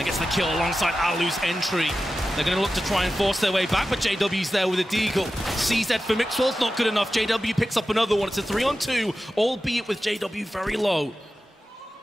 and gets the kill alongside allu's entry. They're going to look to try and force their way back, but JW's there with a deagle. CZ for Mixwell's not good enough. JW picks up another one. It's a three on two, albeit with JW very low.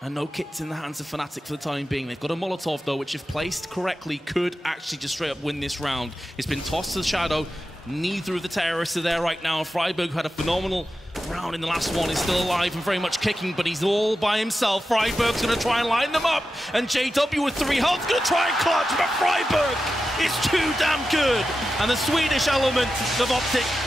And no kits in the hands of Fnatic for the time being. They've got a Molotov, though, which, if placed correctly, could actually just straight up win this round. It's been tossed to the Shadow. Neither of the terrorists are there right now. Friberg had a phenomenal round in the last one, is still alive and very much kicking, but he's all by himself. Friberg's going to try and line them up, and JW with three health going to try and clutch, but Friberg is too damn good. And the Swedish element of Optic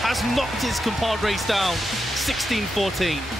has knocked his compadres down 16-14.